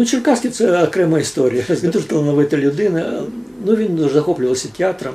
Ну, Черкаський це окрема історія. Він дуже талановита людина. Ну, він дуже захоплювався театром.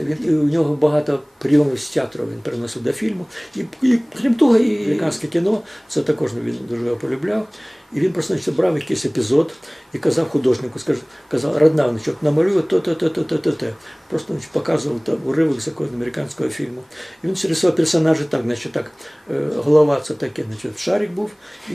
Він, у нього багато прийомів з театру він приносив до фільму. І, і крім того, і американське кіно це також він дуже полюбляв. І він просто значить, брав якийсь епізод і казав художнику, скажу, казав, родна, значить, намалює то, то, то, то, то, то, то. Просто значить, показував там, уривок з якогось американського фільму. І він через свого персонажа так, значить, так, е, голова це таке, значить, шарик був, і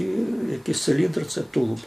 якийсь циліндр це тулуб.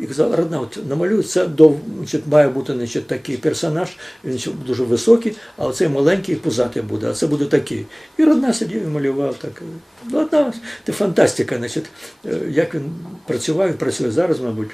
І казав, родна, от намалюй, це до, значить, має бути значить, такий персонаж, він дуже високий, а оцей маленький пузатий буде, а це буде такий. І родна сидів і малював так. Ну, Одна це фантастика, значить, е, як він працював працює зараз, мабуть.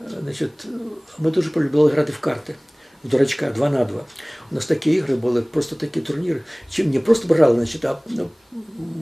Е, Значить, ми дуже полюбили грати в карти. В дурачка 2 на 2. У нас такі ігри були, просто такі турніри. Чим не просто брали, значить, а ну,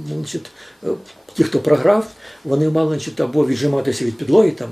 значить, е, ті, хто програв, вони мали значить, або віджиматися від підлоги там,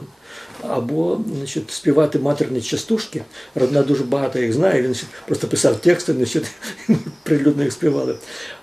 або значить, співати матерні частушки. Родна дуже багато їх знає, він значить, просто писав тексти, значить, прилюдно їх співали.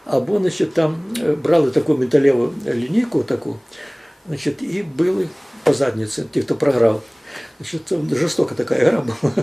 Або значить, там е, брали таку металеву лінійку таку, значить, і били по задниці, ті, хто програв. Значить, це жорстока така гра була.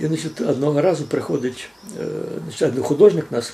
І значить, одного разу приходить е, значить, один художник нас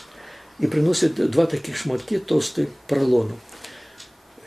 і приносить два таких шматки товсті поролону.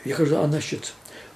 Я кажу, а на це?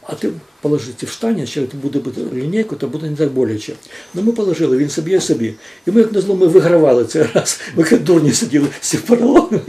А ти положи ці штані, якщо це буде лінійку, то буде не так боляче. Ну ми положили, він собі, я собі. І ми, як назло, ми вигравали цей раз. Ми як дурні сиділи цим поролоном.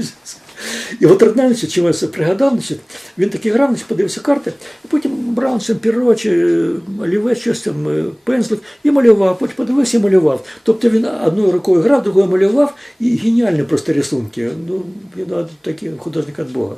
І от Роднавич, чого я це пригадав, значить, він такий грав, значить, подивився карти, і потім брав там перо чи е, олівець, щось там, е, пензлик, і малював, потім подивився і малював. Тобто він одною рукою грав, другою малював, і геніальні просто рисунки. Ну, він такий художник від Бога.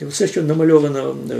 Все, що намальовано е,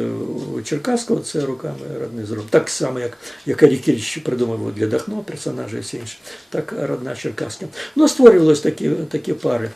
у Черкаського, це руками родни зроб. Так само, як, як Арі Кіріч придумав для Дахно персонажа і все інше, так родна Черкаська. Ну, створювалися такі, такі пари.